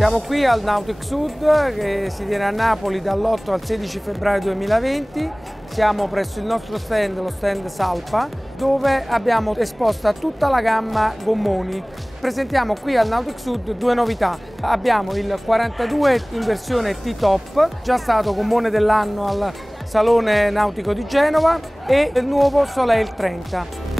Siamo qui al Nautic Sud che si tiene a Napoli dall'8 al 16 febbraio 2020. Siamo presso il nostro stand, lo stand Salpa, dove abbiamo esposta tutta la gamma gommoni. Presentiamo qui al Nautic Sud due novità. Abbiamo il 42 in versione T-Top, già stato gommone dell'anno al Salone Nautico di Genova e il nuovo Soleil 30.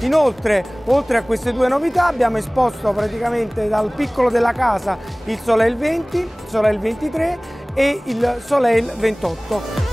Inoltre, oltre a queste due novità, abbiamo esposto praticamente dal piccolo della casa il Soleil 20, il Soleil 23 e il Soleil 28.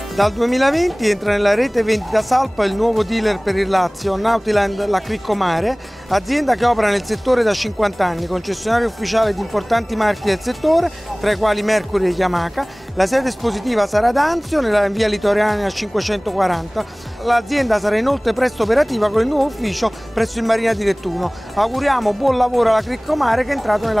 Dal 2020 entra nella rete vendita Salpa il nuovo dealer per il Lazio, Nautiland La Criccomare, azienda che opera nel settore da 50 anni, concessionario ufficiale di importanti marchi del settore, tra i quali Mercury e Yamaha. La sede espositiva sarà ad Anzio, nella via Litoriana 540. L'azienda sarà inoltre presto operativa con il nuovo ufficio presso il Marina di Rettuno. Auguriamo buon lavoro alla Criccomare che è entrato nella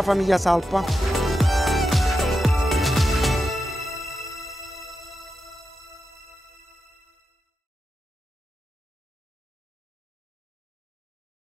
famiglia Salpa.